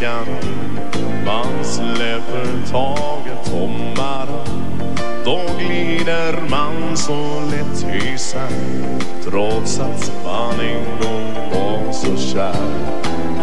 varje. Man släpper taget om varann. Då glider man så lätt isär. Trots att man en gång var så kär.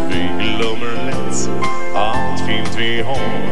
Vi glömmer lätt allt fint vi har.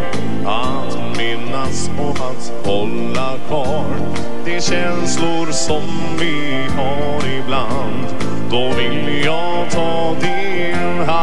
Att minnas och att hålla kvar. De känslor som vi har ibland. Då vill jag ta din hand.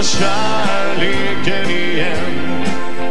Vaknar kärleken igen.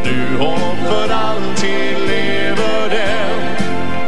Nu och för alltid lever den.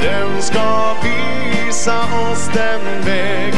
Den ska visa oss den väg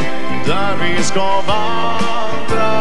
där vi ska vandra.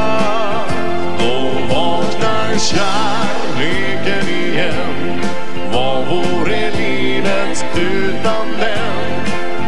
Då vaknar kärleken igen. Vad vore livet utan den?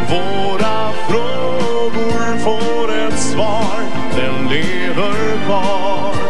Våra frågor får ett svar. Den lever kvar,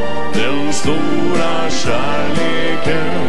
stora kärleken.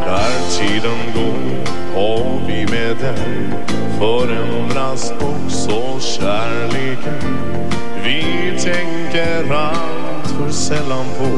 Där tiden går och vi med den förändras också kärleken. Vi tänker allt för sällan på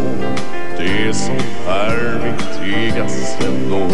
det som är viktigast ändå.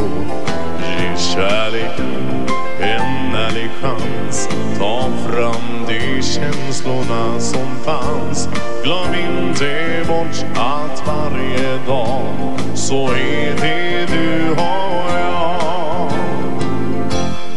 Ge kärleken en ärlig chans. Ta fram de känslorna som fanns. Glöm inte bort att varje dag så är det du och jag.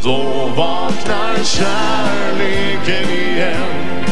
Då vaknar kärleken igen.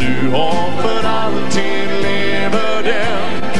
Nu och för alltid lever den.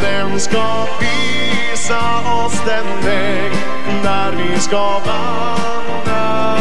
Den ska visa oss den väg där vi ska vandra.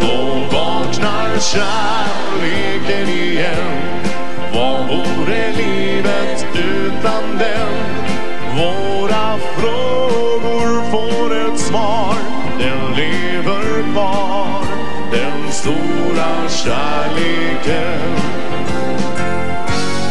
Då vaknar kärleken igen. Vad vore livet utan den? Våra frågor får ett svar. Den lever kvar, den stora kärleken.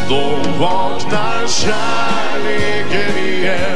Då vaknar kärleken igen.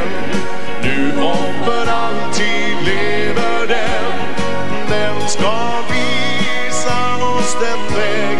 Den väg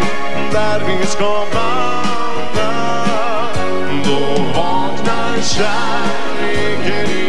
där vi ska vandra. Då vaknar kärleken